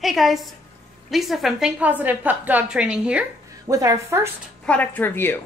Hey guys, Lisa from Think Pawsitive Pup Dog Training here with our first product review.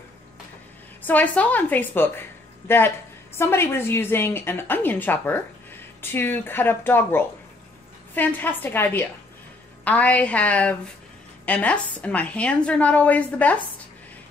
So I saw on Facebook that somebody was using an onion chopper to cut up dog roll. Fantastic idea. I have MS and my hands are not always the best.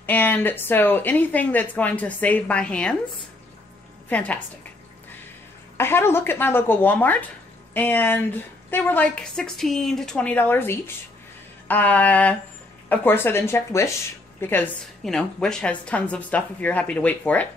And so anything that's going to save my hands, fantastic. I had a look at my local Walmart and they were like 16 to $20 each. Uh, of course, I then checked Wish because, you know, Wish has tons of stuff if you're happy to wait for it.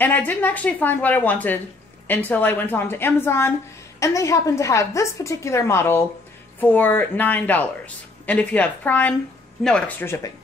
And I didn't actually find what I wanted until I went on to Amazon and they happened to have this particular model for $9. And if you have Prime, no extra shipping.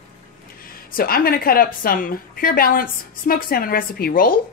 So I'm going to cut up some Pure Balance smoked salmon recipe roll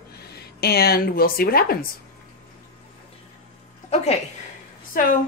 and we'll see what happens. Okay, so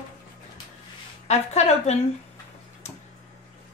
I've cut open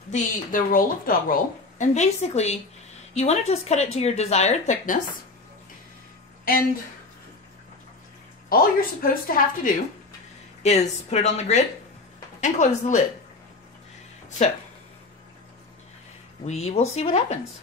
the, the roll of dog roll and basically you want to just cut it to your desired thickness and all you're supposed to have to do is put it on the grid and close the lid. So, we will see what happens.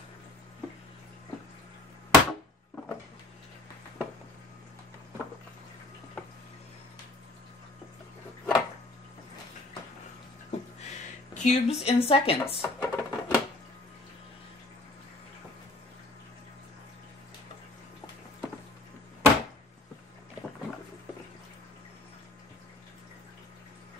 Cubes in seconds.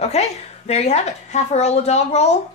Okay, there you have it. Half a roll of dog roll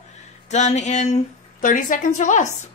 done in 30 seconds or less.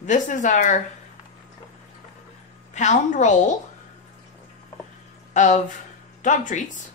This is our pound roll of dog treats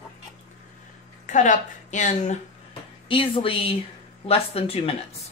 cut up in easily less than two minutes.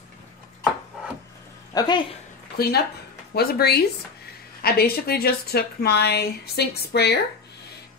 Okay, cleanup was a breeze. I basically just took my sink sprayer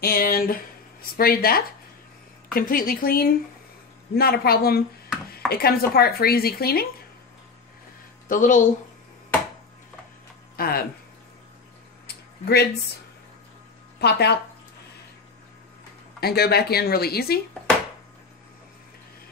and sprayed that completely clean, not a problem. It comes apart for easy cleaning. The little uh, grids pop out and go back in really easy.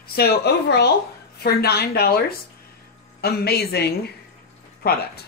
So overall, for $9, amazing product.